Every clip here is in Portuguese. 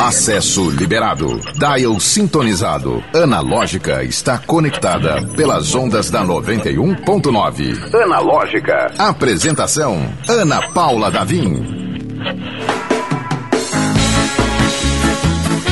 Acesso liberado. Dial sintonizado. Analógica está conectada pelas ondas da 91.9. Analógica. Apresentação: Ana Paula Davim.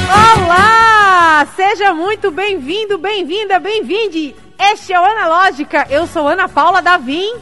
Olá! Seja muito bem-vindo, bem-vinda, bem-vinde. Este é o Analógica. Eu sou Ana Paula Davim.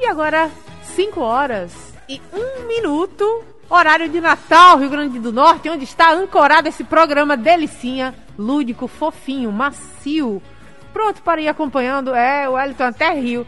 E agora, 5 horas e 1 minuto horário de Natal, Rio Grande do Norte, onde está ancorado esse programa delicinha, lúdico, fofinho, macio. Pronto para ir acompanhando. É, o Wellington até riu.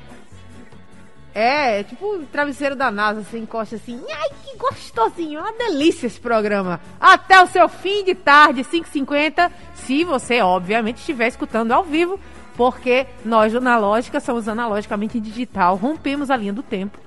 É, tipo o travesseiro da NASA, você encosta assim. Ai, que gostosinho, uma delícia esse programa. Até o seu fim de tarde, 5h50, se você, obviamente, estiver escutando ao vivo, porque nós, Analógica, somos analogicamente digital, rompemos a linha do tempo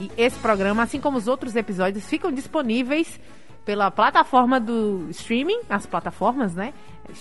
e esse programa, assim como os outros episódios, ficam disponíveis pela plataforma do streaming, as plataformas, né?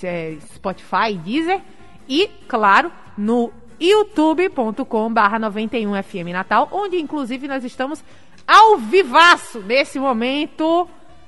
É Spotify, Deezer e, claro, no youtube.com barra 91FM Natal, onde inclusive nós estamos ao vivaço nesse momento.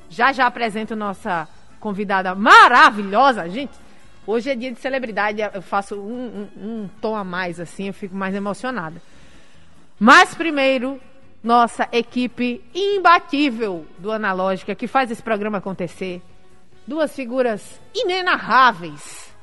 Já já apresento nossa convidada maravilhosa, gente. Hoje é dia de celebridade, eu faço um, um, um tom a mais, assim, eu fico mais emocionada. Mas primeiro, nossa equipe imbatível do Analógica que faz esse programa acontecer. Duas figuras inenarráveis.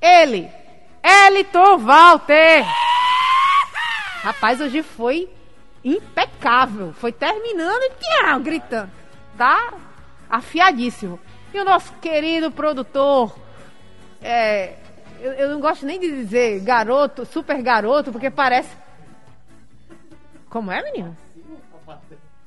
Ele, Eliton Walter. Rapaz, hoje foi impecável. Foi terminando e gritando. Tá afiadíssimo. E o nosso querido produtor, é, eu, eu não gosto nem de dizer garoto, super garoto, porque parece. Como é, menino?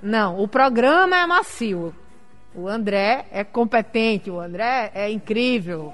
Não, o programa é macio. O André é competente, o André é incrível.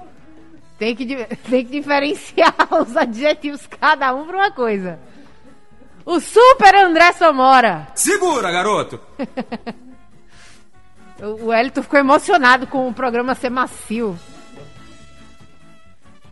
Tem que, tem que diferenciar os adjetivos, cada um para uma coisa. O Super André Samora. Segura, garoto! o Elton ficou emocionado com o programa ser macio.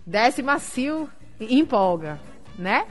Desce macio e empolga, né?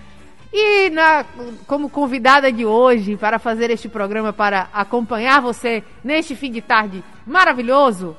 E na, como convidada de hoje para fazer este programa, para acompanhar você neste fim de tarde maravilhoso,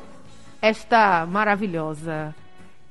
esta maravilhosa.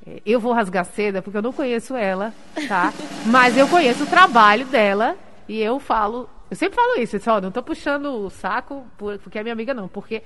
Eh, eu vou rasgar seda porque eu não conheço ela, tá? Mas eu conheço o trabalho dela e eu falo. Eu sempre falo isso, eu disse, ó, não tô puxando o saco porque é minha amiga, não, porque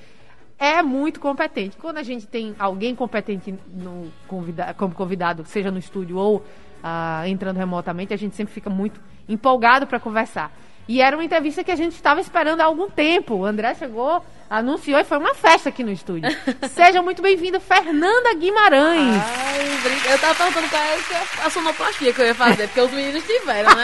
é muito competente. Quando a gente tem alguém competente no convida como convidado, seja no estúdio ou uh, entrando remotamente, a gente sempre fica muito empolgado para conversar. E era uma entrevista que a gente estava esperando há algum tempo. O André chegou, anunciou e foi uma festa aqui no estúdio. Seja muito bem-vinda, Fernanda Guimarães. Ai, eu tava perguntando qual é a sonoplastia que eu ia fazer, porque os meninos tiveram, né?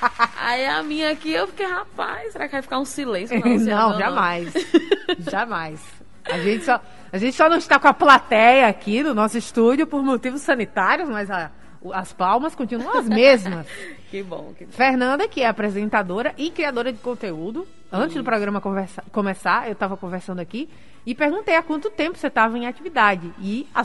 Aí a minha aqui, eu fiquei, rapaz, será que vai ficar um silêncio? Não, não, não jamais. jamais. A gente, só, a gente só não está com a plateia aqui no nosso estúdio por motivos sanitários, mas a as palmas continuam as mesmas. que bom, que bom. Fernanda, que é apresentadora e criadora de conteúdo. Antes Isso. do programa conversa, começar, eu estava conversando aqui e perguntei há quanto tempo você estava em atividade. E a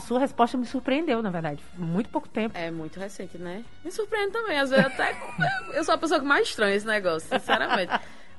sua resposta me surpreendeu, na verdade. Muito pouco tempo. É muito recente, né? Me surpreende também. Às vezes até. eu sou a pessoa que mais estranha esse negócio, sinceramente.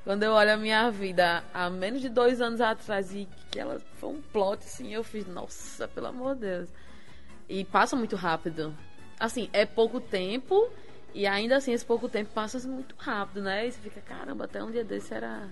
Quando eu olho a minha vida há menos de dois anos atrás e que ela foi um plot, assim, eu fiz, nossa, pelo amor de Deus. E passa muito rápido assim, é pouco tempo e ainda assim esse pouco tempo passa muito rápido, né? E você fica, caramba, até um dia desse era.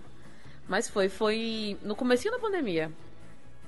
Mas foi, foi no começo da pandemia.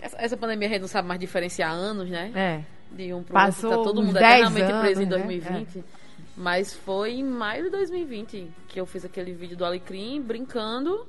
Essa, essa, pandemia a gente não sabe mais diferenciar anos, né? É. De um pro Passou outro, tá todo mundo eternamente anos, preso em 2020. Né? É. Mas foi em maio de 2020 que eu fiz aquele vídeo do Alecrim brincando.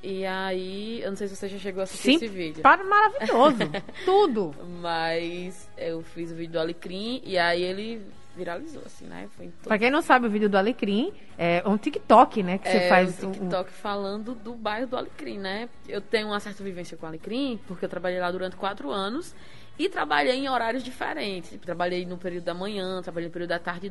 E aí, eu não sei se você já chegou a assistir Sim, esse vídeo. Para maravilhoso. Tudo. Mas eu fiz o vídeo do Alecrim e aí ele viralizou, assim, né? Foi todo... Pra quem não sabe, o vídeo do Alecrim é um TikTok, né? Que é, você faz. um TikTok um... falando do bairro do Alecrim, né? Eu tenho uma certa vivência com o Alecrim, porque eu trabalhei lá durante quatro anos e trabalhei em horários diferentes. Trabalhei no período da manhã, trabalhei no período da tarde e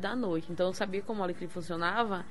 da noite. Então eu sabia como o Alecrim funcionava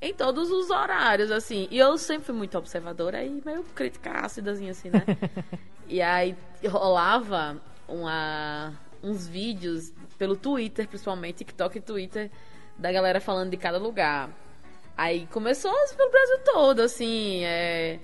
em todos os horários, assim. E eu sempre fui muito observadora e meio crítica ácidazinha, assim, né? e aí rolava uma, uns vídeos pelo Twitter, principalmente, TikTok e Twitter, da galera falando de cada lugar. Aí começou pelo Brasil todo, assim, é...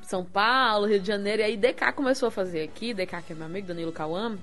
São Paulo, Rio de Janeiro, e aí DK começou a fazer aqui, DK que é meu amigo, Danilo Cauã,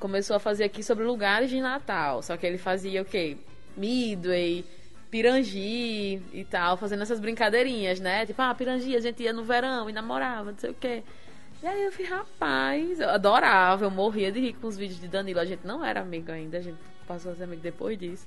começou a fazer aqui sobre lugares de Natal. Só que ele fazia o quê? Midway, Pirangi e tal, fazendo essas brincadeirinhas, né? Tipo, ah, Pirangi, a gente ia no verão e namorava, não sei o quê. E aí eu fui, rapaz, eu adorava, eu morria de rir com os vídeos de Danilo. A gente não era amigo ainda, a gente passou a ser amigo depois disso.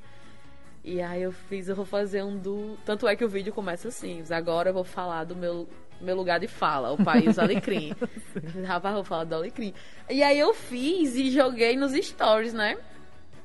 E aí eu fiz, eu vou fazer um do. Tanto é que o vídeo começa assim. Agora eu vou falar do meu, meu lugar de fala, o país Alecrim. Rapaz, eu vou falar do Alecrim. E aí eu fiz e joguei nos stories, né?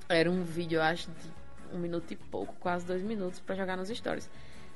Era um vídeo, eu acho, de um minuto e pouco, quase dois minutos, para jogar nos stories.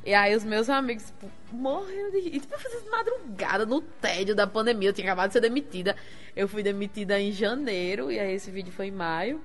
E aí os meus amigos, tipo, morrendo de. E, tipo, fiz madrugada no tédio da pandemia. Eu tinha acabado de ser demitida. Eu fui demitida em janeiro, e aí esse vídeo foi em maio.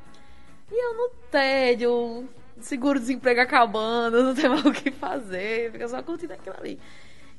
E eu no tédio, seguro-desemprego acabando, não tem mais o que fazer, fica só curtindo aquilo ali.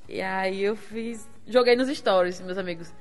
E aí eu fiz. Joguei nos stories, meus amigos.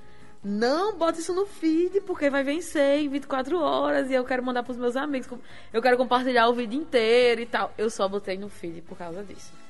Não bota isso no feed, porque vai vencer em 24 horas e eu quero mandar pros meus amigos. Eu quero compartilhar o vídeo inteiro e tal. Eu só botei no feed por causa disso.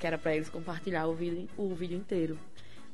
Que era pra eles compartilhar o vídeo, o vídeo inteiro.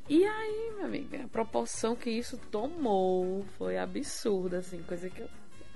E aí, minha amiga, a proporção que isso tomou foi absurda, assim, coisa que eu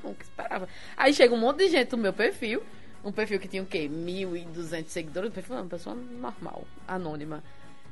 nunca esperava. Aí chega um monte de gente no meu perfil um perfil que tinha o quê? 1.200 seguidores. Um perfil, uma pessoa normal, anônima.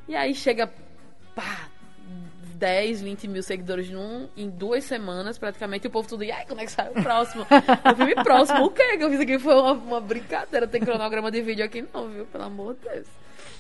E aí chega, pá, 10, 20 mil seguidores num, em duas semanas, praticamente, e o povo tudo, e aí, como é que sai o próximo? o filme próximo, o quê que eu fiz aqui? Foi uma, uma brincadeira, tem cronograma de vídeo aqui não, viu? Pelo amor de Deus.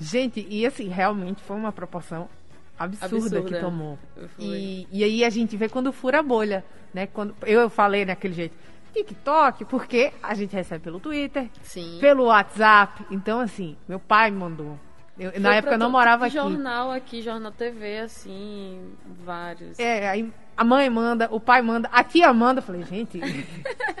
Gente, e assim, realmente foi uma proporção absurda, absurda. que tomou. E, e aí a gente vê quando fura a bolha, né? Quando, eu falei daquele jeito, TikTok, porque a gente recebe pelo Twitter, Sim. pelo WhatsApp. Então, assim, meu pai me mandou. Eu, na época eu não morava aqui. Jornal aqui, jornal TV, assim, vários. É, aí a mãe manda, o pai manda, a tia manda. Eu falei, gente, o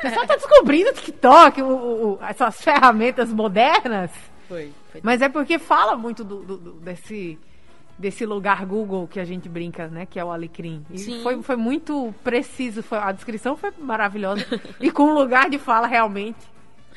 pessoal tá descobrindo o TikTok, o, o, essas ferramentas modernas. Foi, foi. Mas é porque fala muito do, do, do desse desse lugar Google que a gente brinca, né? Que é o Alecrim. E Sim. Foi, foi muito preciso, foi, a descrição foi maravilhosa. e com um lugar de fala realmente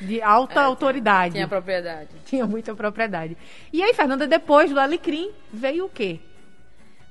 de alta é, autoridade. Tinha propriedade. Tinha muita propriedade. E aí, Fernanda, depois do Alecrim, veio o quê?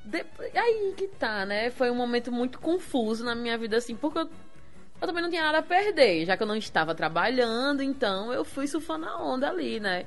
Depois, aí que tá, né? Foi um momento muito confuso na minha vida, assim, porque eu, eu também não tinha nada a perder, já que eu não estava trabalhando, então eu fui surfando a onda ali, né?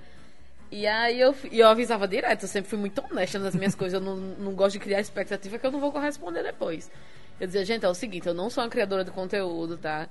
E aí eu, eu avisava direto, eu sempre fui muito honesta nas minhas coisas, eu não, não gosto de criar expectativa que eu não vou corresponder depois. Eu dizia, gente, é o seguinte, eu não sou uma criadora de conteúdo, tá?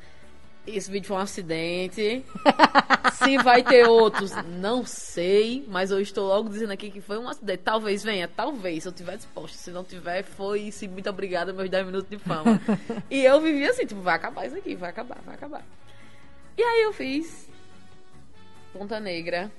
Esse vídeo foi um acidente. Se vai ter outros, não sei. Mas eu estou logo dizendo aqui que foi um acidente. Talvez venha, talvez, se eu tiver disposto. Se não tiver, foi sim, muito obrigada, meus 10 minutos de fama. e eu vivi assim, tipo, vai acabar isso aqui, vai acabar, vai acabar. E aí eu fiz Ponta Negra,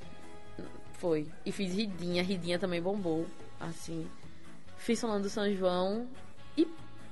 foi. E fiz Ridinha. Ridinha também bombou. Assim. Fiz falando do São João. E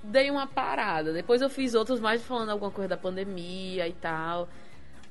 dei uma parada. Depois eu fiz outros mais falando alguma coisa da pandemia e tal.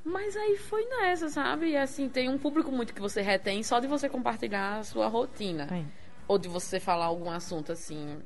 Mas aí foi nessa, sabe? E assim, tem um público muito que você retém só de você compartilhar a sua rotina. Ou de você falar algum assunto assim,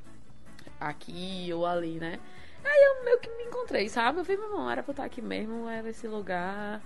aqui ou ali, né? Aí eu meio que me encontrei, sabe? Eu falei, meu irmão, era pra eu estar aqui mesmo, era esse lugar.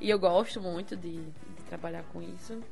E eu gosto muito de, de trabalhar com isso.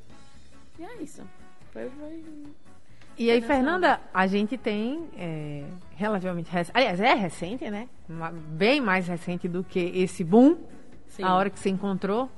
E é isso. Foi, foi... E aí, Fernanda, a gente tem é, relativamente recente. Aliás, é recente, né? Bem mais recente do que esse boom. Sim. A hora que você encontrou.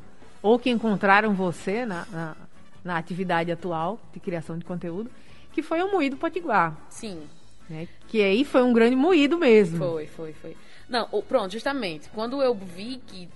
Ou que encontraram você na, na, na, atividade atual de criação de conteúdo. Que foi o Moído Potiguar. Sim. Né? Que aí foi um grande moído mesmo. Foi, foi, foi. Não, pronto, justamente. Quando eu vi que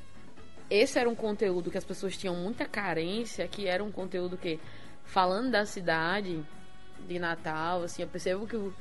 esse era um conteúdo que as pessoas tinham muita carência, que era um conteúdo que falando da cidade de Natal, assim, eu percebo que o,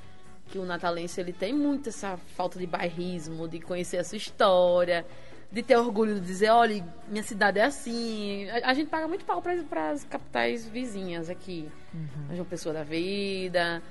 que o natalense ele tem muito essa falta de bairrismo, de conhecer a sua história, de ter orgulho de dizer, olha, minha cidade é assim. A, a gente paga muito pau para as capitais vizinhas aqui. Uhum. João Pessoa da Vida.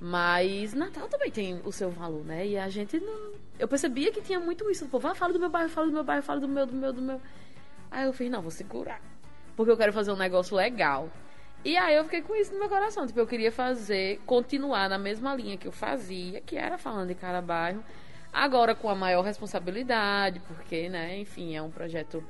Mas Natal também tem o seu valor, né? E a gente não. Eu percebia que tinha muito isso. O povo, ah, fala do meu bairro, fala do meu bairro, fala do meu, do meu, do meu. Aí eu fiz, não, vou segurar. Porque eu quero fazer um negócio legal. E aí eu fiquei com isso no meu coração. Tipo, eu queria fazer, continuar na mesma linha que eu fazia, que era falando de cada bairro. Agora com a maior responsabilidade, porque, né, enfim, é um projeto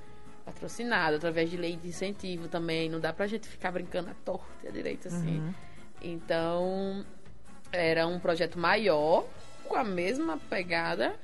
patrocinado através de lei de incentivo também. Não dá pra gente ficar brincando à torta e à direita assim. Uhum. Então, era um projeto maior, com a mesma pegada,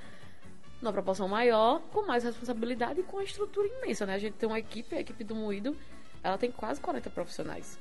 numa proporção maior, com mais responsabilidade e com uma estrutura imensa, né? A gente tem uma equipe, a equipe do Moído, ela tem quase 40 profissionais.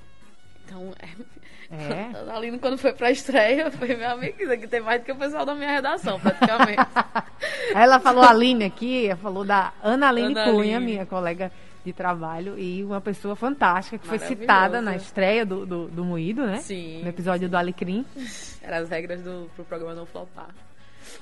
Então, é. é. A Aline, quando foi pra estreia, foi minha amiga, isso aqui tem mais do que o pessoal da minha redação, praticamente. ela falou a Aline aqui, falou da Ana Aline Ana Cunha, Aline. minha colega de trabalho, e uma pessoa fantástica, que foi citada na estreia do, do, do Moído, né? Sim. No episódio do Alecrim. Eram as regras do pro programa não flopar.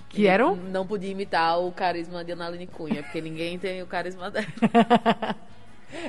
Que eram? Não podia imitar o carisma de Ana Aline Cunha, porque ninguém tem o carisma dela.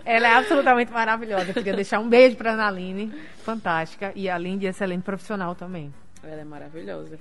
Ela é absolutamente maravilhosa. Eu queria deixar um beijo para Ana Aline, fantástica. E além de excelente profissional também. Ela é maravilhosa.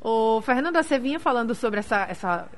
O Fernanda, você vinha falando sobre essa, essa,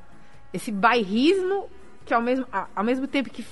esse bairrismo que ao mesmo, ao mesmo tempo que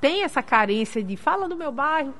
tem essa carência de fala do meu bairro,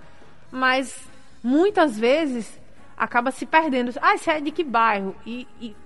mas muitas vezes acaba se perdendo. Ah, você é de que bairro? E, e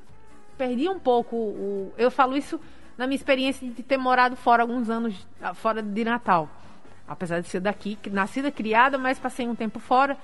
perdi um pouco o. Eu falo isso na minha experiência de ter morado fora alguns anos, fora de Natal apesar de ser daqui, nascida, criada, mas passei um tempo fora.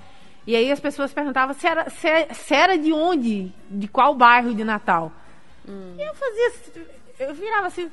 E aí as pessoas perguntavam se era, se, é, se era de onde, de qual bairro de Natal. Hum. E eu fazia, eu virava assim,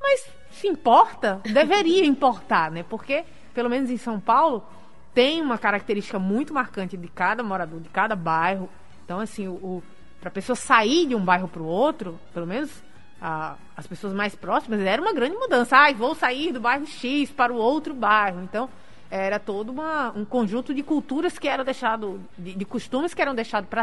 mas se importa? Deveria importar, né? Porque, pelo menos em São Paulo, tem uma característica muito marcante de cada morador, de cada bairro. Então, assim, o, o para a pessoa sair de um bairro para o outro, pelo menos a, as pessoas mais próximas, era uma grande mudança. Ah, vou sair do bairro X para o outro bairro. Então, era todo uma, um conjunto de culturas que eram deixado, de, de costumes que eram deixados para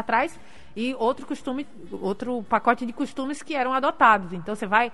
trás e outro costume, outro pacote de costumes que eram adotados. Então, você vai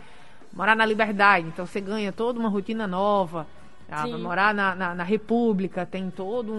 morar na liberdade, então você ganha toda uma rotina nova. Ah, morar na, na, na, República, tem todo um,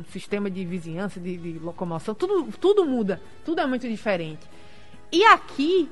um sistema de vizinhança, de, de locomoção, tudo, tudo muda, tudo é muito diferente. E aqui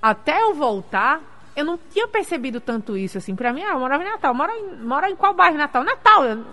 até eu voltar, eu não tinha percebido tanto isso, assim. Pra mim, ah, eu morava em Natal. Mora em, mora em qual bairro Natal? Natal. Eu,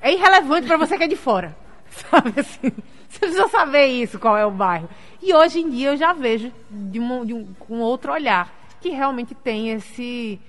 é irrelevante para você que é de fora. Sabe assim? Você precisa saber isso, qual é o bairro. E hoje em dia eu já vejo de um, de um, com outro olhar. Que realmente tem esse...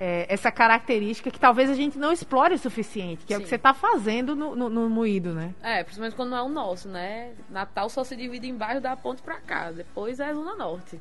É, essa característica que talvez a gente não explore o suficiente, que Sim. é o que você está fazendo no, no, no, moído, né? É, principalmente quando não é o nosso, né? Natal só se divide em bairro da ponte para cá, depois é a Zona Norte.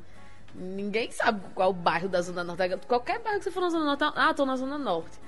Ninguém sabe qual é o bairro da Zona Norte. Qualquer bairro que você for na Zona Norte, ah, tô na Zona Norte.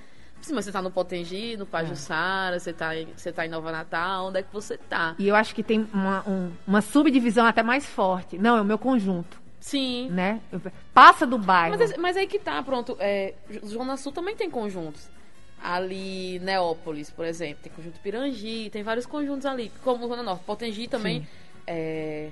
Sim, mas você tá no Potengi, no Pajussara, é. você, tá em, você tá em Nova Natal, onde é que você tá? E eu acho que tem uma, um, uma subdivisão até mais forte. Não, é o meu conjunto. Sim. Né? Passa do bairro. Mas, mas aí que tá, pronto. É, Zona Sul também tem conjuntos. Ali, Neópolis, por exemplo, tem conjunto Pirangi, tem vários conjuntos ali. Como Zona Norte. Potengi também. Sim. É.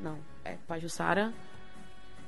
Não, é Pajussara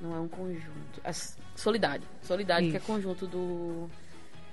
não é um conjunto. É Solidade. Solidade, Isso. que é conjunto do,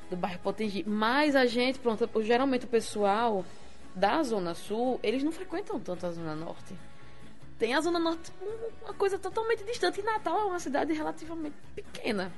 do bairro Potengi. Mas a gente, pronto, geralmente o pessoal da Zona Sul, eles não frequentam tanto a Zona Norte tem a Zona Norte uma coisa totalmente distante. E Natal é uma cidade relativamente pequena.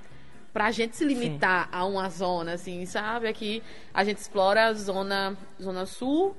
Pra gente se limitar Sim. a uma zona, assim, sabe? Aqui a gente explora a zona, zona sul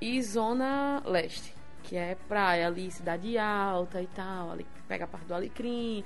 e zona leste, que é praia ali, cidade alta e tal. Ali pega a parte do Alecrim.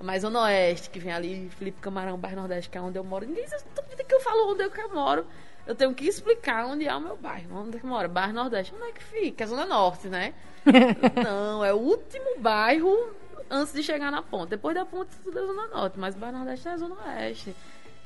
Mais zona oeste, que vem ali, Felipe Camarão, bairro Nordeste, que é onde eu moro. Ninguém sabe que eu falo onde eu moro eu tenho que explicar onde é o meu bairro, onde é que mora, bairro Nordeste, onde é que fica? É Zona Norte, né? não, é o último bairro antes de chegar na ponte. Depois da ponte tudo é Zona Norte, mas bairro Nordeste é Zona Oeste.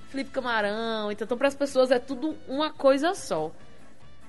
Felipe Camarão, então, então para as pessoas é tudo uma coisa só.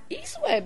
Isso é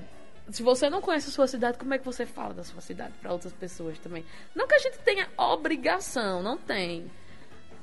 se você não conhece a sua cidade, como é que você fala da sua cidade para outras pessoas também? Não que a gente tenha obrigação, não tem.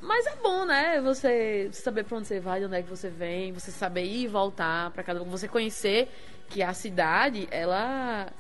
Mas é bom, né? Você saber pra onde você vai, de onde é que você vem, você saber ir e voltar para cada lugar, você conhecer que a cidade, ela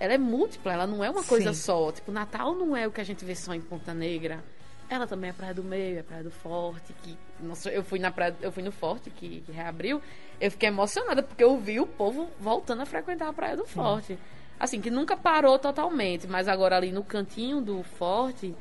ela é múltipla, ela não é uma coisa Sim. só. Tipo, Natal não é o que a gente vê só em Ponta Negra. Ela também é Praia do Meio, é Praia do Forte, que nossa, eu fui na praia, eu fui no Forte que, que, reabriu, eu fiquei emocionada porque eu vi o povo voltando a frequentar a Praia do Forte. Sim. Assim, que nunca parou totalmente, mas agora ali no cantinho do Forte,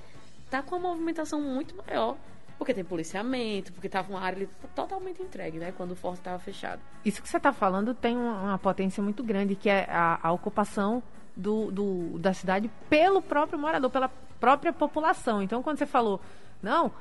tá com uma movimentação muito maior. Porque tem policiamento, porque tava uma área totalmente entregue, né? Quando o forte estava fechado. Isso que você está falando tem uma, uma, potência muito grande, que é a, a ocupação do, do, da cidade pelo próprio morador, pela própria população. Então, quando você falou, não,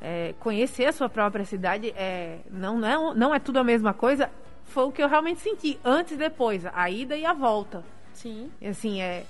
é, conhecer a sua própria cidade é, não, não, é, não é tudo a mesma coisa, foi o que eu realmente senti, antes e depois, a ida e a volta. Sim. Assim, é,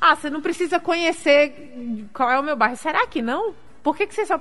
Ah, você não precisa conhecer qual é o meu bairro. Será que não? Por que, que você só.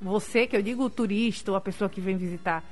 Você, que eu digo o turista ou a pessoa que vem visitar,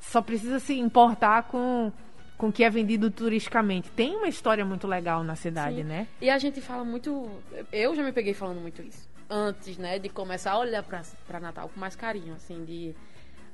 só precisa se importar com com o que é vendido turisticamente. Tem uma história muito legal na cidade, Sim. né? E a gente fala muito. Eu já me peguei falando muito isso. Antes, né, de começar a olhar pra, pra Natal com mais carinho, assim, de.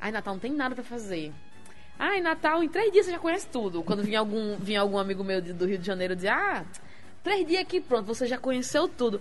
Ai, Natal não tem nada pra fazer. Ai, Natal, em três dias você já conhece tudo. Quando vinha algum, vinha algum amigo meu do Rio de Janeiro dizer, ah, três dias aqui, pronto, você já conheceu tudo.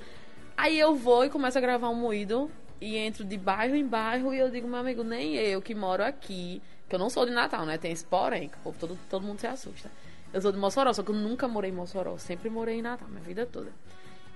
Aí eu vou e começo a gravar um moído e entro de bairro em bairro e eu digo, meu amigo, nem eu que moro aqui, que eu não sou de Natal, né? Tem esse porém, que o povo, todo, todo mundo se assusta. Eu sou de Mossoró, só que eu nunca morei em Mossoró, sempre morei em Natal, minha vida toda.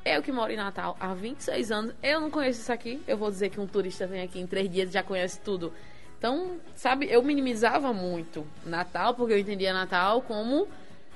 Eu que moro em Natal há 26 anos, eu não conheço isso aqui. Eu vou dizer que um turista vem aqui em três dias e já conhece tudo. Então, sabe, eu minimizava muito Natal, porque eu entendia Natal como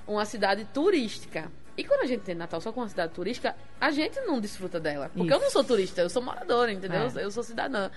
uma cidade turística. E quando a gente tem Natal só como uma cidade turística, a gente não desfruta dela. Porque Isso. eu não sou turista, eu sou moradora, entendeu? É. Eu sou cidadã.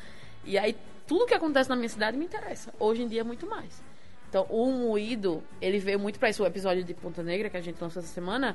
E aí, tudo que acontece na minha cidade me interessa. Hoje em dia, muito mais. Então, o Moído, ele veio muito pra isso. O episódio de Ponta Negra que a gente lançou essa semana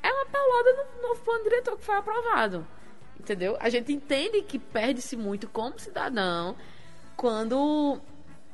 é uma paulada no novo plano diretor que foi aprovado. Entendeu? A gente entende que perde-se muito como cidadão quando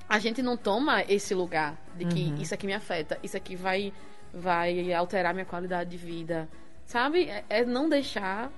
a gente não toma esse lugar de que Uhum. isso aqui me afeta, isso aqui vai, vai alterar minha qualidade de vida. Sabe? É, é não deixar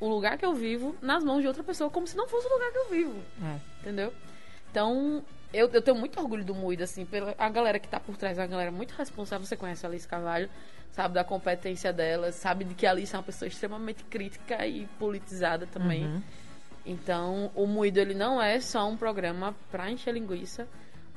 o lugar que eu vivo nas mãos de outra pessoa, como se não fosse o lugar que eu vivo. É. Entendeu? Então, eu, eu tenho muito orgulho do Moído, assim, pela a galera que tá por trás, é uma galera muito responsável. Você conhece a Alice Carvalho, sabe da competência dela, sabe de que a Alice é uma pessoa extremamente crítica e politizada também. Uhum. Então, o Moído, ele não é só um programa pra encher linguiça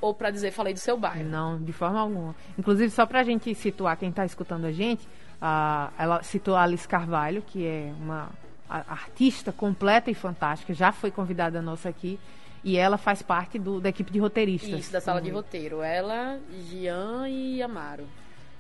ou pra dizer, falei do seu bairro. Não, de forma alguma. Inclusive, só pra gente situar quem tá escutando a gente, ah, ela citou a Alice Carvalho, que é uma a- artista completa e fantástica, já foi convidada nossa aqui, e ela faz parte do- da equipe de roteiristas. Isso, da sala de Moído. roteiro. Ela, Gian e Amaro.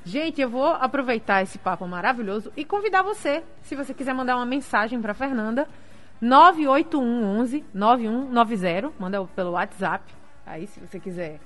Gente, eu vou aproveitar esse papo maravilhoso e convidar você, se você quiser mandar uma mensagem para Fernanda, 98111 9190, manda pelo WhatsApp. Aí, se você quiser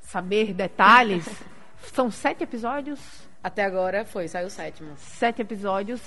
saber detalhes, são sete episódios, Até agora foi, saiu o sétimo, sete episódios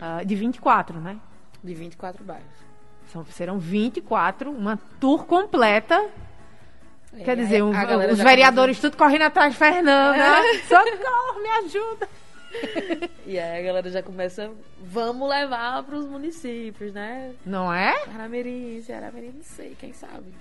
ah, de 24, né? de 24 bairros. São, serão 24, uma tour completa. Quer É, dizer, a um- os vereadores tudo correndo atrás de Fernanda. Socorro, me ajuda. E aí a galera já começa, vamos levar pros municípios, né? Não é? Aramirim, Ceará-Mirim, não sei, quem sabe.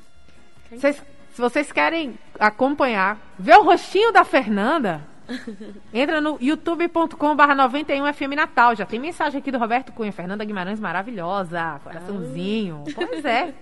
Quem Vocês- se vocês querem acompanhar, ver o rostinho da Fernanda, entra no youtube.com/barra 91FM Natal. Já tem mensagem aqui do Roberto Cunha. Fernanda Guimarães, maravilhosa. Coraçãozinho. Pois é.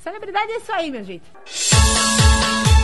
Celebridade é isso aí, minha gente.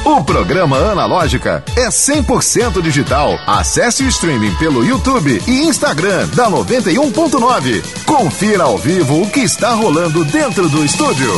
O programa Analógica é 100% digital. Acesse o streaming pelo YouTube e Instagram da 91.9. Confira ao vivo o que está rolando dentro do estúdio.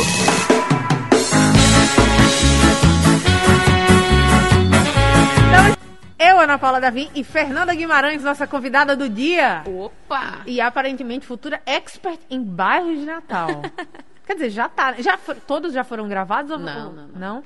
Ana Paula Davim e Fernanda Guimarães, nossa convidada do dia. Opa! E aparentemente futura expert em bairros de Natal. Quer dizer, já tá. Já for- todos já foram gravados ou Não, ou- não, não. não?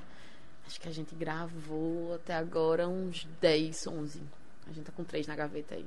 Acho que a gente gravou até agora uns 10, 11. A gente tá com três na gaveta aí.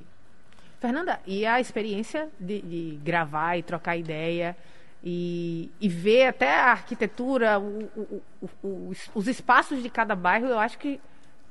Fernanda, e a experiência de, de gravar e trocar ideia e, e ver até a arquitetura, o- o- o- os espaços de cada bairro, eu acho que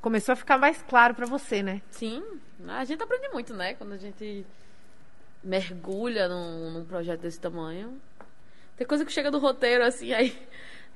começou a ficar mais claro para você, né? Sim, a gente aprende muito, né? Quando a gente mergulha num, num projeto desse tamanho. Tem coisa que chega do roteiro, assim, aí,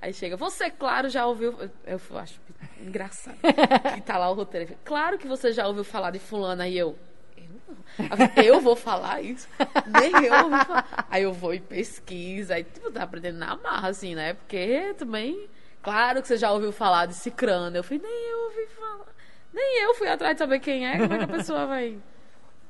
aí chega. Você, claro, já ouviu. Eu, acho engraçado. que tá lá o roteiro. Claro que você já ouviu falar de fulano, aí eu. Eu, não. Eu vou falar isso? Nem eu ouvi falar. Aí eu vou e pesquisa, aí tipo, tá aprendendo na marra, assim, né? Porque também. Claro que você já ouviu falar de Cicrano. Eu falei, nem eu ouvi falar. Nem eu fui atrás de saber quem é, como é que a pessoa vai,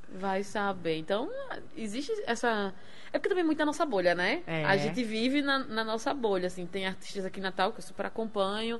vai saber. Então, existe essa. É porque também é muito da nossa bolha, né? É. A gente vive na, na nossa bolha, assim. Tem artistas aqui em Natal que eu super acompanho.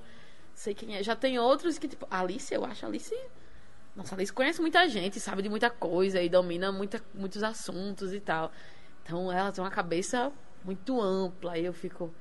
Sei quem é. Já tem outros que, tipo, a Alice, eu acho a Alice. Nossa, a Alice conhece muita gente, sabe de muita coisa e domina muita, muitos assuntos e tal. Então ela tem uma cabeça muito ampla. E eu fico.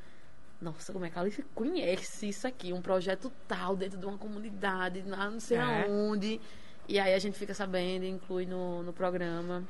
Nossa, como é que a Alice conhece isso aqui? Um projeto tal dentro de uma comunidade, lá não sei É. aonde. E aí a gente fica sabendo, inclui no, no programa.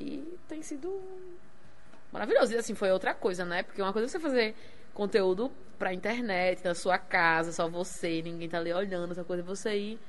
E tem sido maravilhoso. E assim, foi outra coisa, né? Porque uma coisa é você fazer conteúdo pra internet, na sua casa, só você, ninguém tá ali olhando, outra coisa é você ir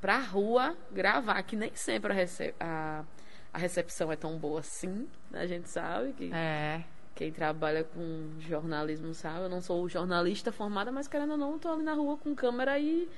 pra rua gravar, que nem sempre a, a, a recepção é tão boa assim, né? A gente sabe que É. quem trabalha com jornalismo sabe. Eu não sou jornalista formada, mas querendo ou não, tô ali na rua com câmera e.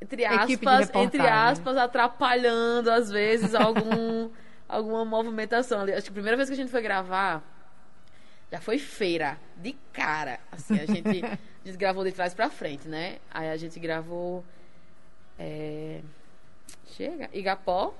Entre aspas, entre aspas, atrapalhando às vezes algum, alguma movimentação ali. Acho que a primeira vez que a gente foi gravar já foi feira, de cara. Assim, a gente, a gente gravou de trás pra frente, né? Aí a gente gravou. é, chega, Igapó,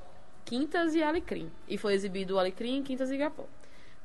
Quintas e Alecrim. E foi exibido o Alecrim, Quintas e Igapó.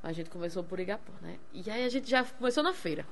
A gente começou por Igapó, né? E aí a gente já começou na feira.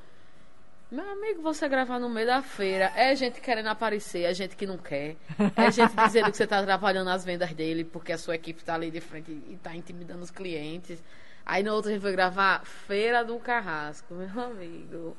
Meu amigo, você gravar no meio da feira, é gente querendo aparecer, é gente que não quer, é gente dizendo que você tá atrapalhando as vendas dele porque a sua equipe tá ali de frente e tá intimidando os clientes. Aí no outro a gente foi gravar Feira do Carrasco, meu amigo.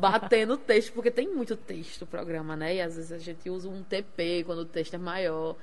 Batendo texto, porque tem muito texto o programa, né? E às vezes a gente usa um TP quando o texto é maior.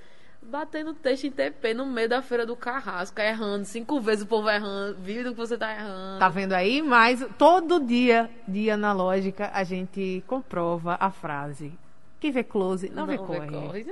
Batendo texto em TP no meio da Feira do Carrasco, errando cinco vezes o povo errando, vindo que você tá errando. Tá vendo aí? Mas todo dia de analógica a gente comprova a frase. Quem vê close não, vê corre. corre.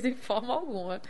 De forma alguma.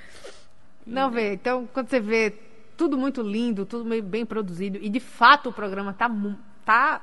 Não vê. Então, quando você vê tudo muito lindo, tudo meio bem produzido, e de fato o programa tá, tá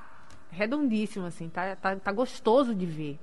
redondíssimo, assim, tá, tá, tá gostoso de ver.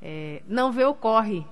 É, não vê o corre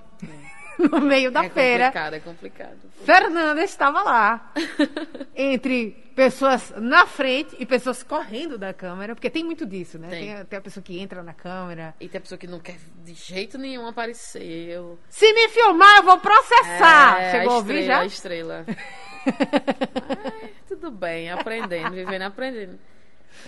no meio da é feira. complicado, é complicado. Fernanda estava lá. entre pessoas na frente e pessoas correndo da câmera, porque tem muito disso, né? Tem. Tem, tem a pessoa que entra na câmera. E tem a pessoa que não quer de jeito nenhum aparecer. Eu... Se me filmar, eu vou processar. É, Chegou a a ouvir estrela, já? A estrela. Ai, tudo bem, aprendendo, vivendo aprendendo.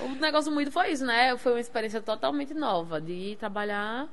O negócio muito foi isso, né? Foi uma experiência totalmente nova de trabalhar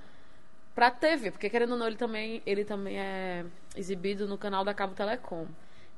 pra TV, porque querendo ou não, ele também, ele também é exibido no canal da Cabo Telecom.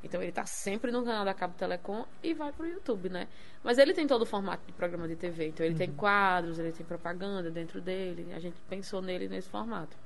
Então ele tá sempre no canal da Cabo Telecom e vai pro YouTube, né? Mas ele tem todo o formato de programa de TV. Então ele tem quadros, ele tem propaganda dentro dele. A gente pensou nele nesse formato.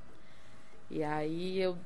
E aí eu,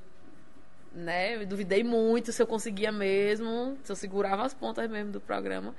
né, eu duvidei muito se eu conseguia mesmo, se eu segurava as pontas mesmo do programa.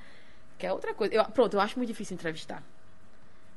Que é outra coisa. Eu, pronto, eu acho muito difícil entrevistar.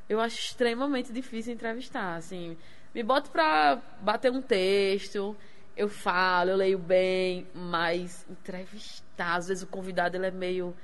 Eu acho extremamente difícil entrevistar, assim. Me boto pra bater um texto, eu falo, eu leio bem, mas entrevistar, às vezes o convidado ele é meio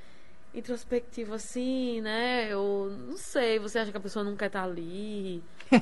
introspectivo assim, né? Eu não sei, você acha que a pessoa não quer estar ali?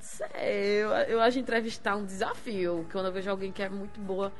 Não sei, eu, eu acho entrevistar um desafio. Quando eu vejo alguém que é muito boa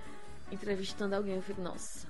entrevistando alguém, eu fico, nossa,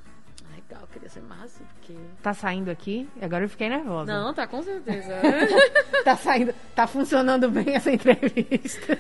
legal, queria ser assim, porque. Tá saindo aqui? Agora eu fiquei nervosa. Não, tá com certeza. Tá saindo. Tá funcionando bem essa entrevista.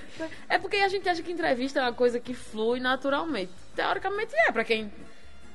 É porque a gente acha que entrevista é uma coisa que flui naturalmente. Teoricamente é, pra quem.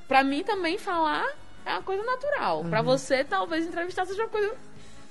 Pra mim também falar é uma coisa natural. Pra você, talvez entrevistar seja uma coisa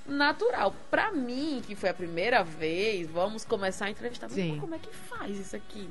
natural. Pra mim, que foi a primeira vez, vamos começar a entrevistar. Sim. como é que faz isso aqui?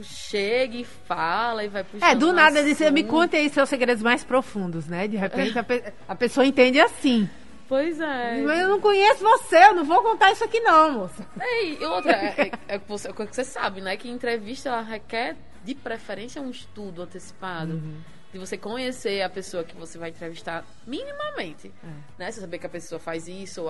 Tu Chega e fala e vai puxando É, do nada disse, me assunto. conte aí seus segredos mais profundos, né? De repente a, pe- a pessoa entende assim. Pois é. Mas eu não conheço você, eu não vou contar isso aqui não, moça. É, e outra, é, é, é, você- é coisa que você sabe, né? Que entrevista ela requer, de preferência, um estudo antecipado. Uhum. De você conhecer a pessoa que você vai entrevistar minimamente. É. Né? Você saber que a pessoa faz isso ou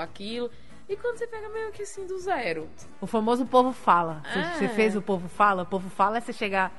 aquilo. E quando você pega meio que assim do zero. O famoso povo fala. Você, É. você fez o povo fala? O povo fala é você chegar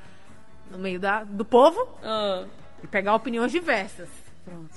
no meio da, do povo Ah, e pegar opiniões diversas. pronto.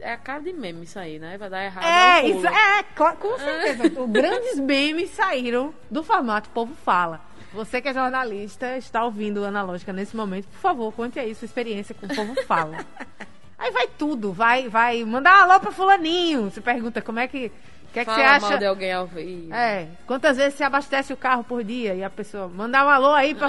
É a cara de meme isso aí, né? Vai dar errado. É, não isso, é, com certeza. Os grandes memes saíram do formato Povo Fala. Você que é jornalista, está ouvindo Analógica nesse momento, por favor, conte aí sua experiência com o Povo Fala. Aí vai tudo, vai, vai mandar um alô pra fulaninho. Você pergunta como é que, que é que você acha? de alguém ao vivo. É, quantas vezes você abastece o carro por dia? E a pessoa, mandar um alô aí pra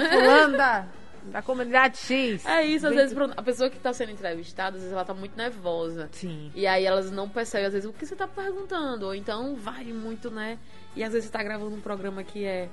fulano da, da comunidade X. É isso, às Bem- vezes a pessoa que tá sendo entrevistada, às vezes ela tá muito nervosa. Sim. E aí elas não percebem, às vezes, o que você tá perguntando. Ou então vai muito, né? E às vezes você tá gravando um programa que é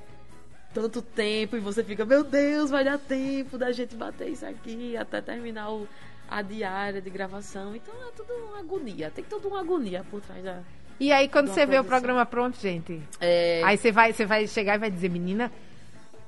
tanto tempo e você fica, meu Deus, vai dar tempo da gente bater isso aqui até terminar o- a diária de gravação. Então é tudo uma agonia. Tem toda uma agonia por trás da. E aí, quando você vê o programa pronto, gente, É, Aí você vai, você vai chegar e vai dizer, menina,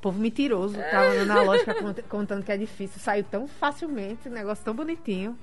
povo mentiroso. Tava na lógica cont- contando que é difícil. Saiu tão facilmente, um negócio tão bonitinho.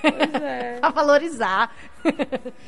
Pois é. pra valorizar.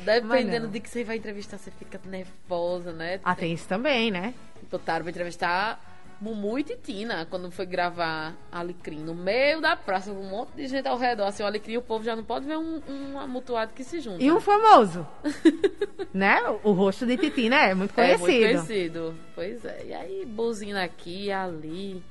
Dependendo de que você vai entrevistar, você fica nervosa, né? Ah, tem isso também, né? Botaram pra entrevistar Mumu e Titina quando foi gravar Alecrim. No meio da praça, com um monte de gente ao redor. Assim, o Alecrim, o povo já não pode ver um, um amutuado que se junta. E um famoso. né? O rosto de Titina é muito É conhecido. muito conhecido. Pois é. E aí, buzina aqui ali.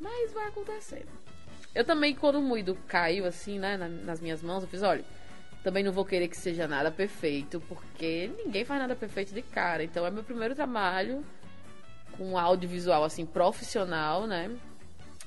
Mas vai acontecendo. Eu também, quando o moído caiu assim, né, na- nas minhas mãos, eu fiz, olha, também não vou querer que seja nada perfeito, porque ninguém faz nada perfeito de cara. Então é meu primeiro trabalho com audiovisual, assim, profissional, né?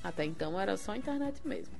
Até então era só internet mesmo.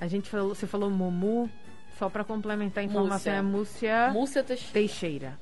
A gente falou, você falou Mumu, só pra complementar a informação, Múcia. é Múcia Múcia Teixeira. Teixeira,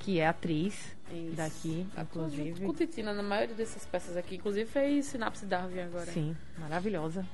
que é atriz Isso. daqui, junto inclusive. Com Titina na maioria dessas peças aqui. Inclusive fez Sinapse Darwin agora. Sim, maravilhosa.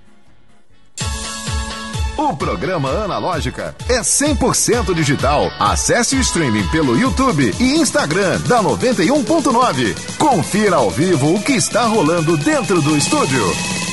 O programa Analógica é 100% digital. Acesse o streaming pelo YouTube e Instagram da 91.9. Confira ao vivo o que está rolando dentro do estúdio.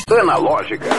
Analógica.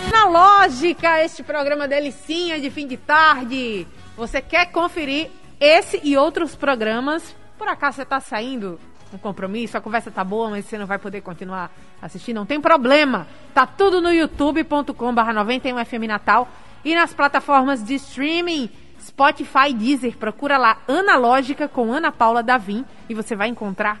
Na lógica, este programa delicinha de fim de tarde. Você quer conferir esse e outros programas? Por acaso você tá saindo um compromisso, a conversa tá boa, mas você não vai poder continuar assistindo? Não tem problema. Tá tudo no youtube.com/barra 91FM Natal e nas plataformas de streaming. Spotify, Deezer, procura lá Analógica com Ana Paula Davim e você vai encontrar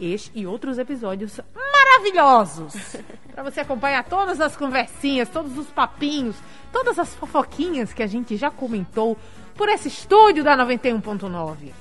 este e outros episódios maravilhosos. Para você acompanhar todas as conversinhas, todos os papinhos, todas as fofoquinhas que a gente já comentou por esse estúdio da 91.9. Vou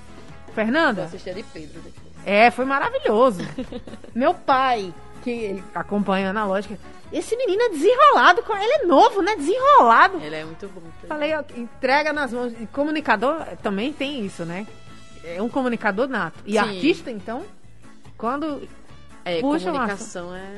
Fernanda? assistir a de Pedro depois. É, foi maravilhoso. Meu pai, que ele acompanha a analógica, esse menino é desenrolado, com- ele é novo, né? Desenrolado. Ele é muito bom. Falei, ó, entrega nas mãos. E comunicador também tem isso, né? É um comunicador nato. E Sim. artista, então, quando. É, Puxa, comunicação é...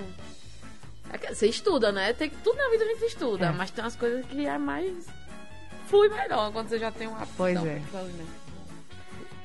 é Você estuda, né? Tem, tudo na vida a gente estuda, É. mas tem umas coisas que é mais... Flui melhor quando você já tem uma Pois é. pra né?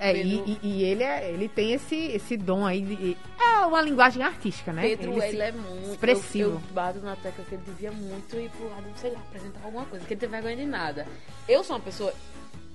É, e, Pedro- e- e ele, é, ele tem esse, esse dom aí. De, é uma linguagem artística, né? Pedro, ele, se- é muito... expressivo. Eu, eu bato na tecla que ele devia muito ir pro lado, sei lá, apresentar alguma coisa, que ele tem vergonha de nada. Eu sou uma pessoa...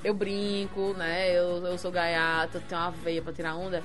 Eu brinco, né? Eu, eu sou gaiata, eu tenho uma veia pra tirar onda,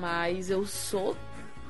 mas eu sou...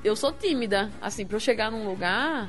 Eu sou tímida. Assim, pra eu chegar num lugar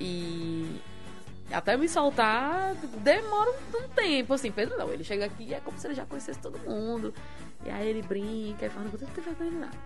e até me soltar demora um, um tempo, assim. Pedro não, ele chega aqui e é como se ele já conhecesse todo mundo. E aí ele brinca e fala, não tem vergonha de nada.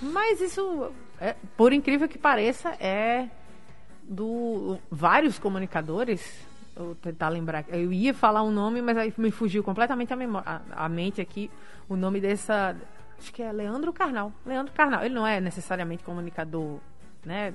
Mas isso, é, por incrível que pareça, é do vários comunicadores. Vou tentar lembrar. Eu ia falar um nome, mas aí me fugiu completamente a, memó- a, a mente aqui. O nome dessa. Acho que é Leandro Carnal. Leandro Carnal. Ele não é necessariamente comunicador, né?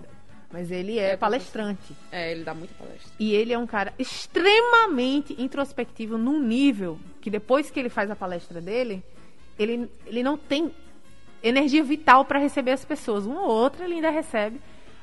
Mas ele é, É, palestrante. É, ele dá muita palestra. E ele é um cara extremamente introspectivo num nível que depois que ele faz a palestra dele, ele, ele não tem energia vital para receber as pessoas. Uma ou outra ele ainda recebe.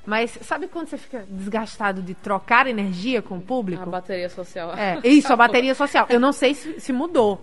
Mas sabe quando você fica desgastado de trocar energia com o público? A bateria social. É, isso, a bateria social. Eu não sei se, se mudou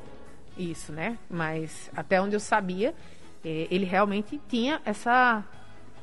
isso, né? Mas até onde eu sabia, eh, ele realmente tinha essa,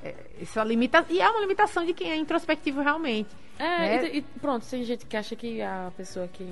eh, essa limitação. E é uma limitação de quem é introspectivo realmente. É, né? e, e pronto, tem gente que acha que a pessoa que.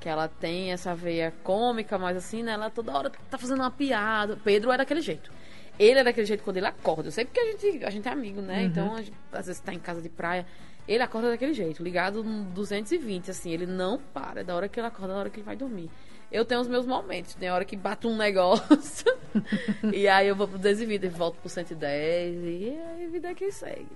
Que ela tem essa veia cômica, mas assim, né? Ela toda hora tá fazendo uma piada. Pedro é daquele jeito. Ele é daquele jeito quando ele acorda. Eu sei porque a gente, a gente é amigo, né? Então, a gente, às vezes tá em casa de praia. Ele acorda daquele jeito, ligado no 220, assim. Ele não para. Da hora que ele acorda, da hora que ele vai dormir. Eu tenho os meus momentos. Tem hora que bate um negócio. e aí eu vou pro 220 e volto pro 110. E aí a vida que segue.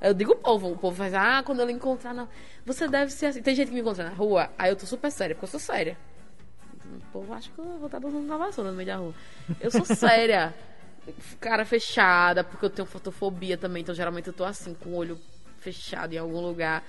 Eu digo o povo, o povo faz, ah, quando ele encontrar na. Você deve ser assim. Tem gente que me encontra na rua, aí eu tô super séria, porque eu sou séria. O povo acha que eu vou estar dando uma vassoura no meio da rua. Eu sou séria. Cara fechada, porque eu tenho fotofobia também, então geralmente eu tô assim, com o olho fechado em algum lugar.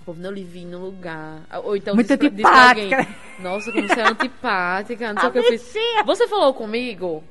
O povo não lhe vi no lugar. Ou então Muito diz pra, diz alguém. Nossa, como você é antipática, não sei o que eu fiz. bichinha. Você falou comigo?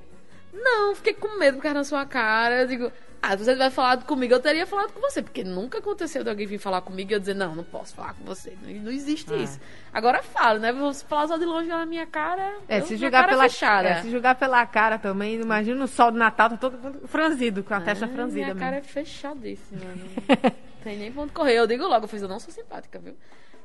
Não, fiquei com medo por causa da sua cara. Eu digo, Ah, se você tivesse falado comigo, eu teria falado com você. Porque nunca aconteceu de alguém vir falar comigo e eu dizer, não, não posso falar com você. Não, não existe É. isso. Agora falo, né? Você falar só de longe na minha cara. É, eu- se julgar cara pela fechada. é, se julgar pela cara também, imagina o sol do Natal, tá todo mundo franzido, com a testa Ah, franzida Minha cara é mesmo. fechadíssima. Não tem nem ponto correr. Eu digo logo, eu fiz, eu não sou simpática, viu?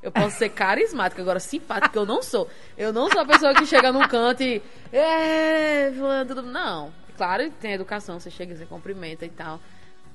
Eu posso ser carismática, agora simpática eu não sou. Eu não sou a pessoa que chega num canto e. É, fulano, tudo. Não. Claro, tem educação, você chega, você cumprimenta e tal.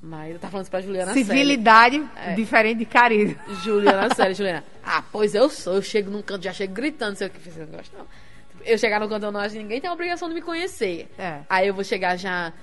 Mas eu tava falando isso pra Juliana. Civilidade É. diferente de carisma. Juliana, sério, Juliana. Ah, pois eu sou. Eu chego num canto, já chego gritando, sei o que eu não gosto, não. Eu chegar no canto, eu não acho que ninguém tem a obrigação de me conhecer. É. Aí eu vou chegar já.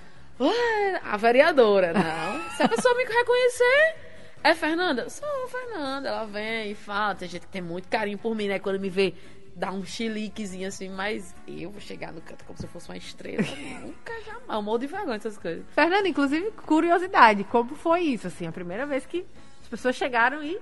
"Ué, a vereadora, não. Se a pessoa me reconhecer, é Fernanda? Sou Fernanda. Ela vem e fala. Tem gente que tem muito carinho por mim, né? Quando me vê, dá um chiliquezinho assim, mas eu vou chegar no canto como se eu fosse uma estrela. Nunca jamais. Eu morro de vergonha dessas coisas. Fernanda, inclusive, curiosidade, como foi isso, assim, a primeira vez que as pessoas chegaram e...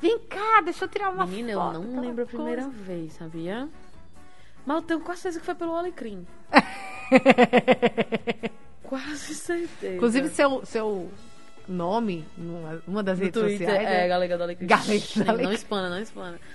Vem cá, deixa eu tirar uma Menina, eu foto. não aquela lembro a primeira coisa. vez, sabia? Mas eu tenho quase certeza que foi pelo Alecrim. Quase certeza. Inclusive, seu, seu nome, numa uma das no redes Twitter, sociais... é, é- Galega do Alecrim. Galega Alecrim. Não espana, não espana.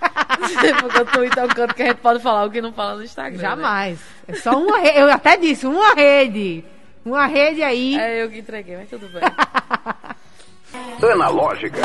Porque o Twitter é um canto que a gente pode falar o que não fala no Instagram. né? Jamais. É só uma rede. Eu até disse, uma rede. Uma rede aí. É eu que entreguei, mas tudo bem. Analógica.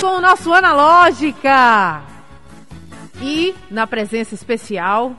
Com o nosso Analógica. E na presença especial,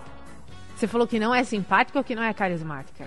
você falou que não é simpática ou que não é carismática?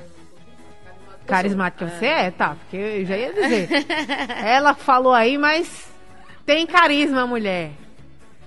Carismática você é, tá? Porque eu já ia dizer. Ela falou aí, mas tem carisma, mulher.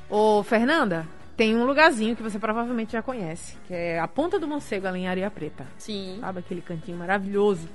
Ô, Fernanda, tem um lugarzinho que você provavelmente já conhece, que é a Ponta do Morcego, ali em Areia Preta. Sim. Sabe aquele cantinho maravilhoso?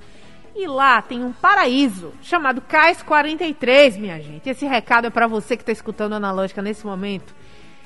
E lá tem um paraíso chamado Cais 43, minha gente. Esse recado é pra você que tá escutando a Analógica nesse momento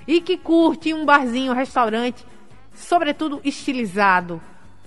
e que curte um barzinho, um restaurante, sobretudo estilizado.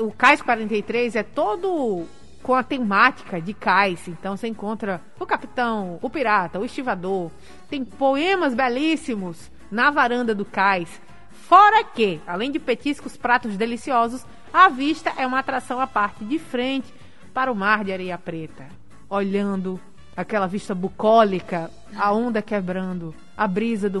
O Cais 43 é todo com a temática de cais. Então você encontra o capitão, o pirata, o estivador. Tem poemas belíssimos na varanda do cais. Fora que, além de petiscos, pratos deliciosos, a vista é uma atração à parte de frente para o mar de areia preta, olhando aquela vista bucólica, a onda quebrando, a brisa do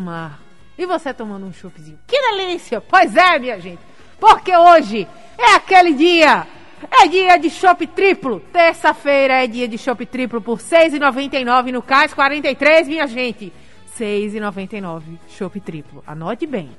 mar. E você tomando um choppzinho. Que delícia! Pois é, minha gente. Porque hoje é aquele dia. É dia de chopp triplo. Terça-feira é dia de chopp triplo por R$ 6,99 no Cais 43, minha gente. R$ 6,99 chopp triplo. Anote bem.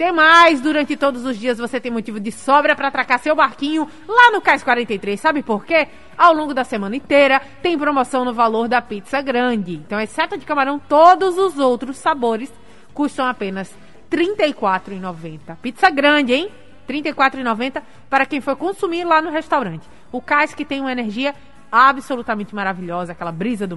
Tem mais, durante todos os dias você tem motivo de sobra para atracar seu barquinho lá no Cais 43. Sabe por quê? Ao longo da semana inteira tem promoção no valor da pizza grande. Então, exceto a de camarão, todos os outros sabores custam apenas R$ 34,90. Pizza grande, hein? R$ 34,90 para quem for consumir lá no restaurante. O Cais que tem uma energia absolutamente maravilhosa, aquela brisa do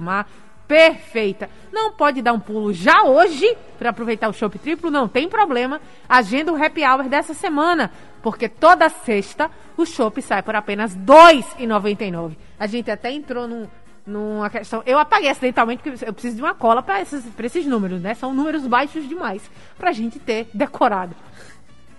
mar perfeita. Não pode dar um pulo já hoje para aproveitar o shopping triplo, não tem problema. Agenda o happy hour dessa semana, porque toda sexta o shopping sai por apenas R$ 2,99. A gente até entrou num, numa questão. Eu apaguei acidentalmente porque eu preciso de uma cola para esses, esses números, né? São números baixos demais pra gente ter decorado.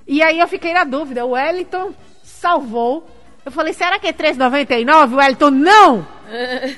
E aí eu fiquei na dúvida. O Wellington salvou. Eu falei, será que é 3,99? O Wellington, não!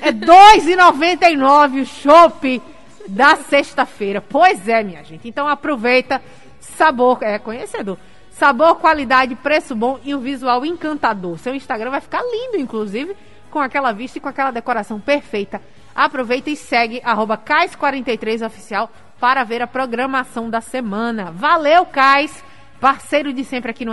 É 2,99 o chopp da sexta-feira. Pois é, minha gente. Então aproveita. Sabor, é conhecedor. Sabor, qualidade, preço bom e um visual encantador. Seu Instagram vai ficar lindo, inclusive, com aquela vista e com aquela decoração perfeita. Aproveita e segue arroba Cais43oficial para ver a programação da semana. Valeu, Cais! Parceiro de sempre aqui no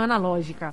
Analógica.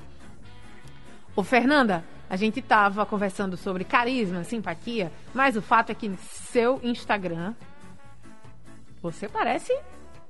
Ô, Fernanda, a gente tava conversando sobre carisma, simpatia, mas o fato é que seu Instagram, você parece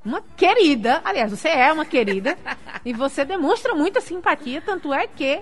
uma querida. Aliás, você é uma querida e você demonstra muita simpatia, tanto é que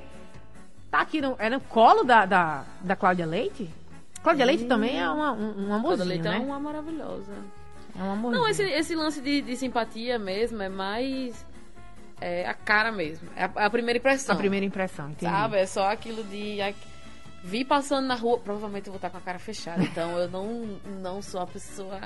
tá aqui no, é no colo da, da, da Cláudia Leite. Cláudia Leite também é uma, um, um amorzinho, leitão é né? uma maravilhosa. É um amorzinho. Não, esse, esse lance de, de simpatia mesmo é mais é, a cara mesmo. É a, a primeira impressão. A primeira impressão, entendi. Sabe? É só aquilo de. a- Vi passando na rua, provavelmente eu vou estar com a cara fechada. Então eu não, não sou a pessoa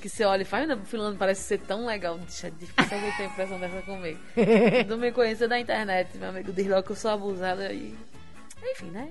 que você olha e fala, "Ainda, fulano parece ser tão legal. Deixa, é difícil alguém ter impressão dessa comigo. não me conhecer da internet, meu amigo, diz logo que eu sou abusada e. Enfim, né?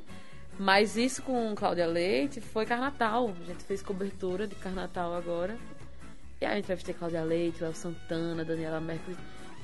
Mas isso com Cláudia Leite foi Carnatal. A gente fez cobertura de Carnatal agora. E aí entrevistei Cláudia Leite, Léo Santana, Daniela Mercury.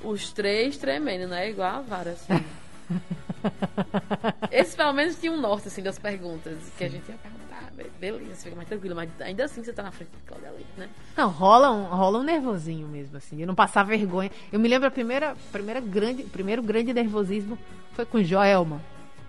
Os três tremendo, não é igual a vara, assim. Esses pelo menos tinham um norte, assim, das perguntas. Que a gente ia perguntar, beleza, fica mais tranquilo. Mas ainda assim você tá na frente de Cláudia Leite, né? Não, rola um, rola um nervosinho mesmo, assim, de não passar vergonha. Eu me lembro a primeira, primeira grande, primeiro grande nervosismo foi com Joelma,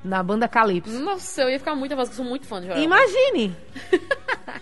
na banda Calypso. Nossa, eu ia ficar muito nervosa, eu sou muito fã de Joelma. Imagine!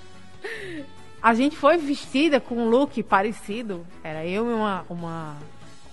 a gente foi vestida com um look parecido. Era eu e uma, uma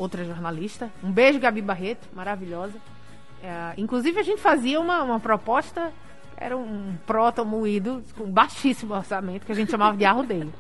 outra jornalista. Um beijo, Gabi Barreto, maravilhosa. É, inclusive, a gente fazia uma, uma proposta, era um proto moído, com baixíssimo orçamento, que a gente chamava de arrudeio.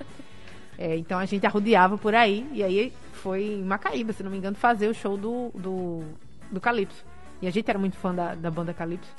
É, então a gente arrodeava por aí, e aí foi em Macaíba, se não me engano, fazer o show do, do, do Calypso. E a gente era muito fã da, da banda Calypso.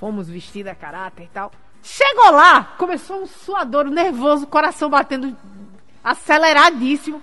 Fomos vestidas a caráter e tal. Chegou lá, começou um suador nervoso, coração batendo aceleradíssimo.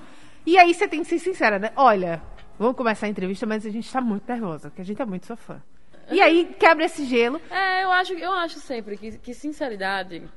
E aí você tem que ser sincera, né? Olha, vamos começar a entrevista, mas a gente tá muito nervosa, porque a gente é muito sua fã. E aí quebra esse gelo. É, eu acho, eu acho sempre que, que sinceridade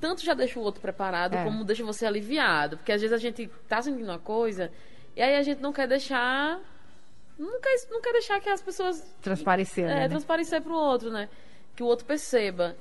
tanto já deixa o outro preparado, É. como deixa você aliviado. Porque às vezes a gente tá sentindo uma coisa e aí a gente não quer deixar. Não quer, não quer deixar que as pessoas Transparecer, é, né? transparecer pro outro, né? Que o outro perceba.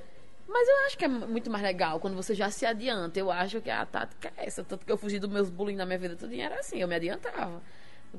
Mas eu acho que é muito mais legal quando você já se adianta. Eu acho que a tática é essa. Tanto que eu fugi dos meus bullying na minha vida toda era assim, eu me adiantava.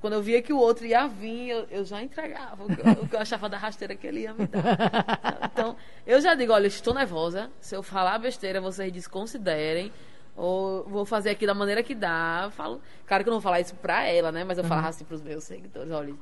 Quando eu via que o outro ia vir, eu, eu já entregava o que, eu, o que eu achava da rasteira que ele ia me dar. Então, eu já digo, olha, estou nervosa. Se eu falar besteira, vocês desconsiderem. Ou vou fazer aqui da maneira que dá. Eu falo, claro que eu não vou falar isso pra ela, né? Mas eu falava assim pros meus seguidores, olha.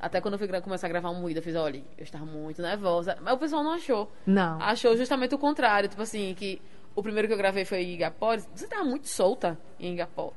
Até quando eu fui começar a gravar um moído, eu fiz, olha, eu estava muito nervosa. Mas o pessoal não achou. Não. Achou justamente o contrário. Tipo assim, que o primeiro que eu gravei foi em Igapó. Você tava muito solta em Igapó.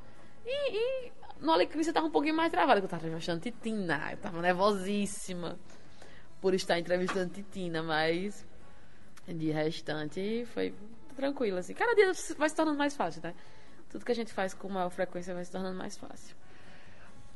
E, e no Alecrim você tava um pouquinho mais travada, que eu tava entrevistando Titina. Eu tava nervosíssima por estar entrevistando Titina, mas de restante foi tranquilo, assim. Cada dia vai se tornando mais fácil, né? Tudo que a gente faz com maior frequência vai se tornando mais fácil.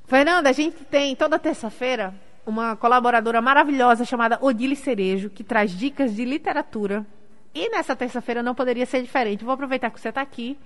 Fernanda, a gente tem toda terça-feira uma colaboradora maravilhosa chamada Odile Cerejo, que traz dicas de literatura. E nessa terça-feira não poderia ser diferente. Vou aproveitar que você está aqui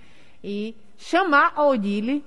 e chamar a Odile.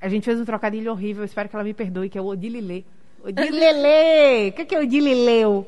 A gente fez um trocadilho horrível, espero que ela me perdoe, que é o Odile Lê. Odile Lê! O que, que é Odile Leu?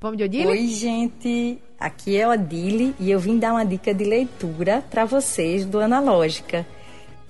Vamos de Odile? Oi, gente. Aqui é a Odile e eu vim dar uma dica de leitura para vocês do Analógica.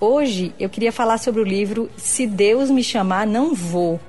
Hoje eu queria falar sobre o livro Se Deus Me Chamar, Não Vou.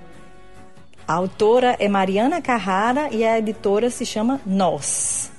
A autora é Mariana Carrara e a editora se chama Nós.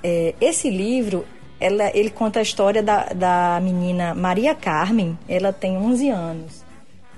É, esse livro, ela- ele conta a história da, da menina Maria Carmen. Ela tem 11 anos.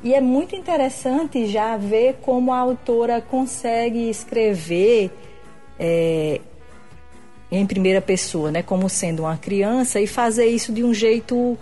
E é muito interessante já ver como a autora consegue escrever é, em primeira pessoa, né, como sendo uma criança, e fazer isso de um jeito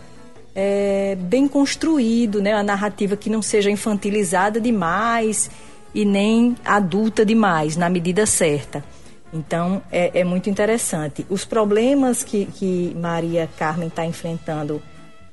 é, bem construído, né, uma narrativa que não seja infantilizada demais e nem adulta demais, na medida certa. Então, é, é muito interessante. Os problemas que, que Maria Carmen está enfrentando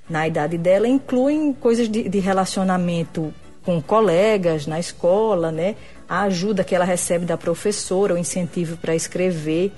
na idade dela incluem coisas de, de relacionamento com colegas na escola, né? A ajuda que ela recebe da professora, o incentivo para escrever,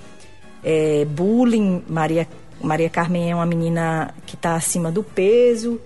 é, bullying. Maria, Maria Carmen é uma menina que está acima do peso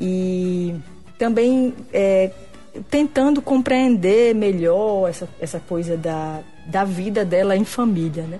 e também é, tentando compreender melhor essa, essa coisa da, da vida dela em família, né?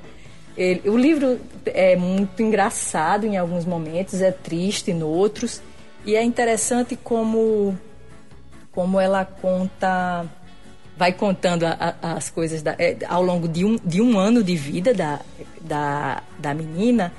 Ele- o livro é muito engraçado em alguns momentos, é triste em outros, e é interessante como, como ela conta, vai contando a- a- as coisas da- é, ao longo de um, de um ano de vida da, da, da menina,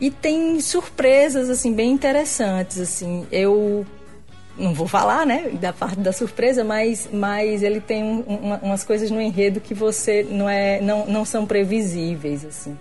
e tem surpresas assim bem interessantes. Assim, eu não vou falar, né, da parte da surpresa, mas, mas ele tem um- uma- umas coisas no enredo que você não é, não, não são previsíveis, assim.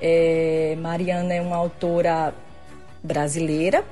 É, Mariana é uma autora brasileira.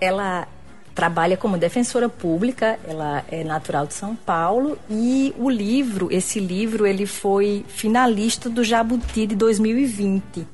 Ela trabalha como defensora pública. Ela é natural de São Paulo e o livro, esse livro, ele foi finalista do Jabuti de 2020.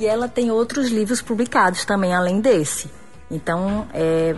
E ela tem outros livros publicados também além desse. Então, é,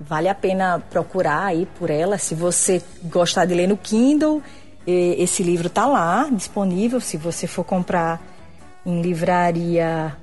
Vale a pena procurar aí por ela. Se você gostar de ler no Kindle, esse livro está lá, disponível. Se você for comprar em livraria,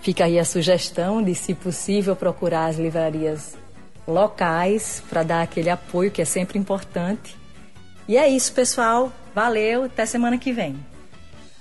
fica aí a sugestão de, se possível, procurar as livrarias locais para dar aquele apoio que é sempre importante. E é isso, pessoal. Valeu, até semana que vem.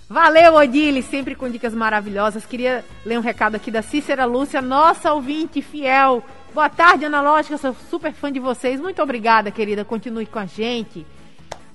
Valeu, Odile, sempre com dicas maravilhosas. Queria ler um recado aqui da Cícera Lúcia, nossa ouvinte fiel. Boa tarde, Analógica, sou super fã de vocês. Muito obrigada, querida. Continue com a gente.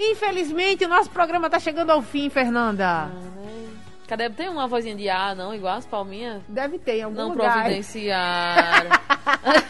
Infelizmente, o nosso programa está chegando ao fim, Fernanda. Ah, né? Cadê? Tem uma vozinha de ar, não? Igual as palminhas? Deve ter em algum não lugar. providenciaram.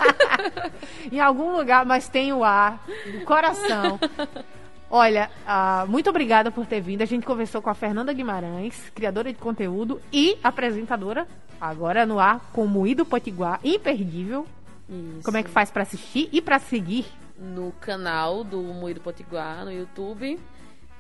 em algum lugar, mas tem o ar, o coração. Olha, ah, muito obrigada por ter vindo. A gente conversou com a Fernanda Guimarães, criadora de conteúdo e apresentadora, agora no ar, com o Moído Potiguar, imperdível. Isso. Como é que faz para assistir e para seguir? No canal do Moído Potiguar, no YouTube.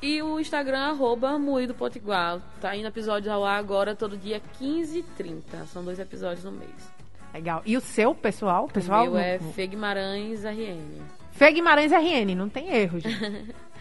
E o Instagram, arroba Moído Potiguar. Tá indo episódios ao ar agora, todo dia 15 e 30. São dois episódios no mês. Legal. E o seu, pessoal? pessoal o meu é Fê Guimarães RN. Fê Guimarães RN, não tem erro, gente.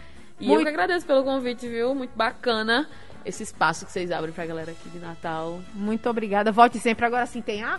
E Muito- eu que agradeço pelo convite, viu? Muito bacana esse espaço que vocês abrem pra galera aqui de Natal. Muito obrigada. Volte sempre. Agora sim, tem A?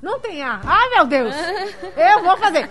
Não tem A. Ai, meu Deus. Eu vou fazer.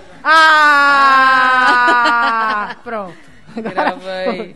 Ah! Pronto. Agora Grava aí.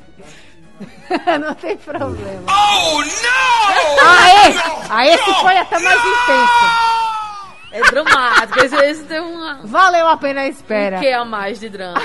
não tem problema. Oh, não! Aê! Ah, esse foi até mais intenso. É dramático. Esse, esse tem uma... Valeu a pena a espera. Um que a mais de drama.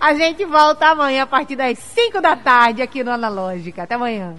A gente volta amanhã a partir das 5 da tarde aqui no Analógica. Até amanhã.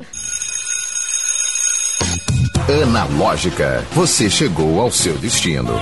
Analógica, você chegou ao seu destino.